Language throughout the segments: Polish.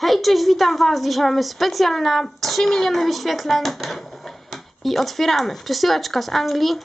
Hej, cześć, witam Was. Dzisiaj mamy specjal na 3 miliony wyświetleń i otwieramy. Przesyłeczka z Anglii.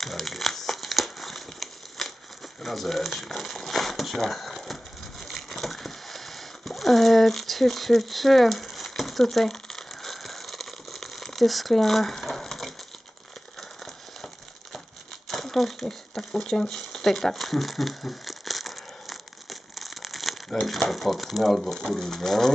Tak jest. Razeczek. Ciach. Eee, trzy, trzy, trzy. Tutaj. Jest sklejone. Właśnie się tak uciąć. Tutaj tak. Dajcie to potnę albo urwę.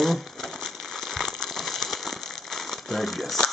Tak jest.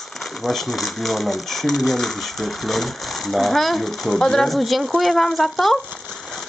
Właśnie wbiło nam 3 miliony wyświetleń na Aha. YouTube. Od razu dziękuję Wam za to.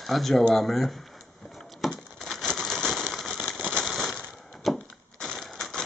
A działamy.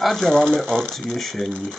A działamy od jesieni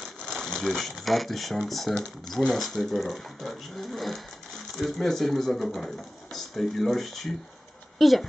gdzieś 2012 roku. Także no, my jesteśmy zadowoleni z tej ilości. Idziemy.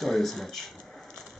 To jest mecz.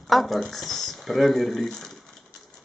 A- Atak z Premier League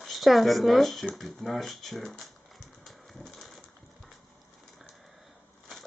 Szczęsny. 14-15.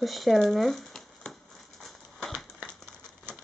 Kościelny.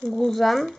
Guzan.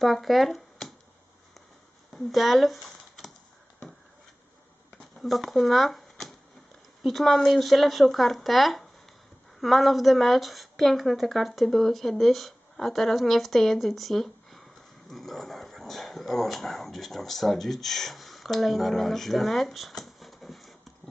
Baker. Delf. Bakuna. I tu mamy już lepszą kartę. Man of the match. Piękne te karty były kiedyś, a teraz nie w tej edycji. No nawet. A można ją gdzieś tam wsadzić. Kolejny Na man of razie. the match.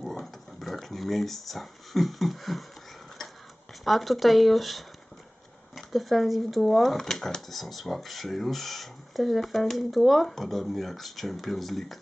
O, to braknie miejsca. A tutaj już defensive duo. A te karty są słabsze już. Też defensive duo. Podobnie jak z Champions League.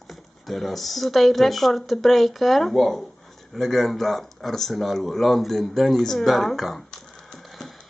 Teraz Tutaj też- rekord breaker. Wow. Legenda Arsenalu. Londyn. Denis No. Bergkamp.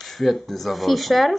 Świetny zawodnik. Fischer.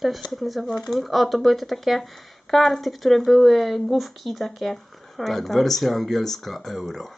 Też świetny zawodnik. O, to były te takie karty, które były główki takie. Tak, Pamiętam. wersja angielska euro.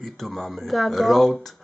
I tu mamy Gago. Road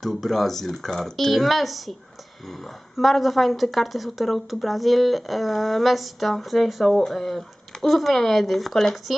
to Brazil karty. I Messi. No. Bardzo fajne te karty są te Road to Brazil. E, Messi to tutaj są e, uzupełnione jedy kolekcji.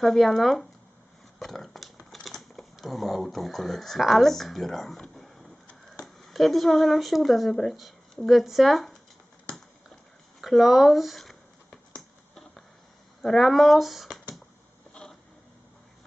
Fabiano. Tak. Pomału tą kolekcję też zbieramy. Kiedyś może nam się uda zebrać. GC. Klose. Ramos.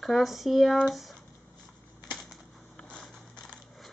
Casillas.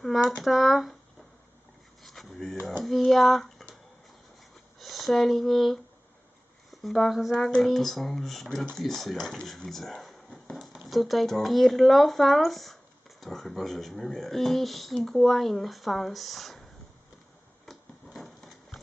Mata. Via. Via. Szelini. Barzagli. to są już gratisy jakieś widzę. Tutaj to- Pirlo fans. To chyba żeśmy mieli. I Higuain fans.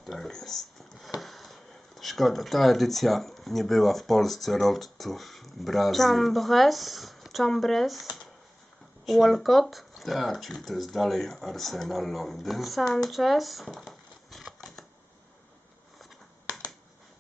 Tak jest. Szkoda, ta edycja nie była w Polsce Road to Brazil. Chambres. Chambres. Walcott. Tak, czyli to jest dalej Arsenal Londyn. Sanchez.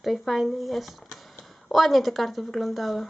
Tutaj fajny jest. Ładnie te karty wyglądały.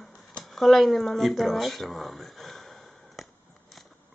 Kolejny man I of the match. proszę mamy.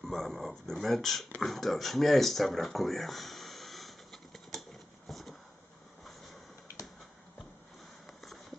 Man of the match. To już miejsca brakuje.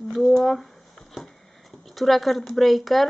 Duo. I tu record breaker.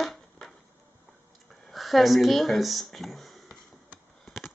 Husky. Emil Heski.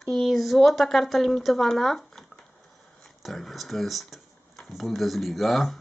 I złota karta limitowana. Tak jest, to jest Bundesliga.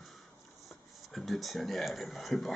Edycja, nie wiem, chyba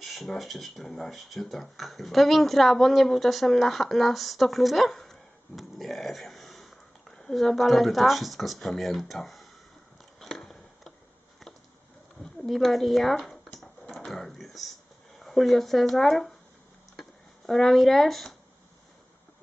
13-14, tak chyba. Kevin Trabon nie był czasem na, na 100 klubie? Nie wiem. Kto by to Zabaleta. wszystko spamięta. Di Maria. Tak jest. Julio Cezar, Ramirez,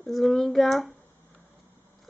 Zuniga,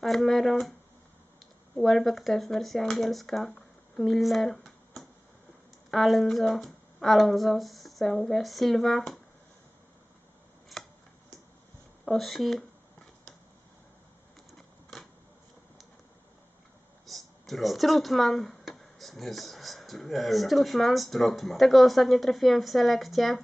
Armero, Welbeck też wersja angielska, Milner, Alonso, Alonso, co ja mówię, Silva, Oshi, Strot. Strutman. Nie, str, nie wiem, jak Strutman. Strotman. Tego ostatnio trafiłem w selekcie.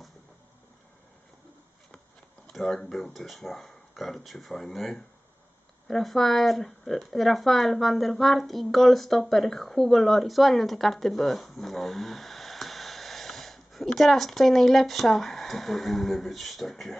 Tak, był też na karcie fajnej. Rafael, Rafael van der Waart i goalstopper Hugo Loris. Ładne te karty były. No. I teraz tutaj najlepsza. To powinny być takie.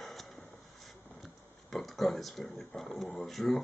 Pod koniec pewnie pan ułożył.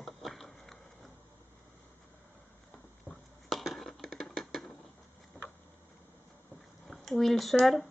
Wilshere,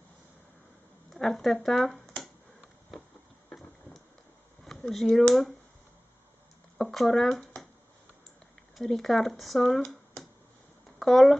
Arteta, Giroud, Okora, Richardson, Cole.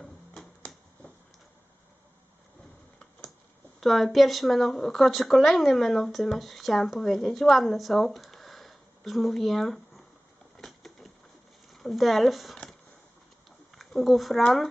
Tu mamy pierwszy men of, czy kolejny men of the match, chciałam powiedzieć. Ładne są. Już mówiłem. Delf, Gufran,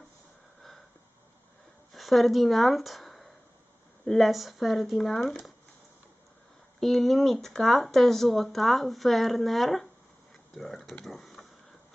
Ferdinand, Les Ferdinand i limitka, też złota, Werner, Tak, to do.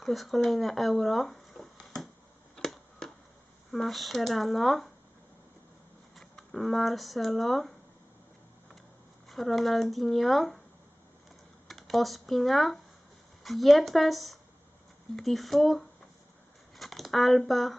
to jest kolejne euro, Mascherano, Marcelo, Ronaldinho, Ospina, Yepes, Difu, Alba,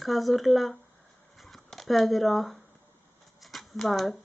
Cazurla, Pedro, Walt,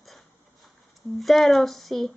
De Rossi,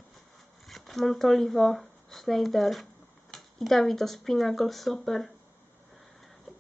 Montolivo, Schneider i Dawid Ospina, Golsoper.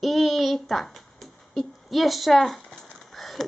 I tak. I jeszcze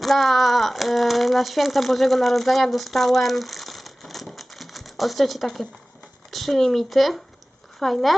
na, e, na święta Bożego Narodzenia dostałem od cioci takie trzy limity. Fajne.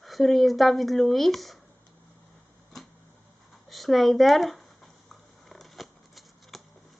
W których jest Dawid Luiz, Schneider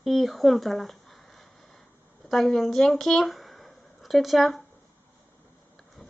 i Huntelar. Tak więc dzięki, ciocia.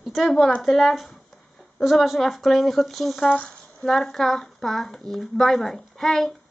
I to by było na tyle. Do zobaczenia w kolejnych odcinkach. Narka, pa i bye bye. Hej!